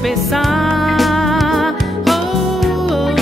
tropeçar. Oh, oh,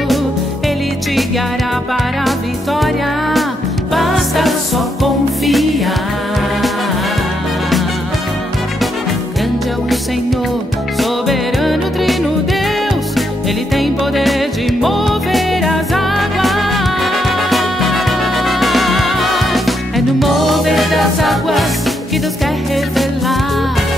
oh. Ele te guiará para a vitória. Basta só com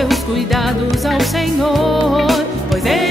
seus cuidados ao Senhor, pois Ele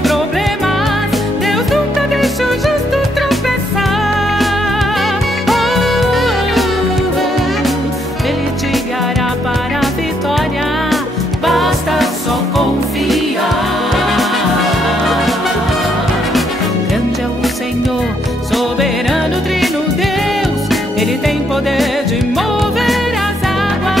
Ele tem poder de mover as águas.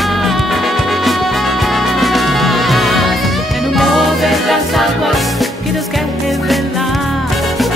É no mover das águas que Deus quer revelar.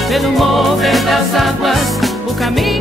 Pelo mover das águas, o caminho.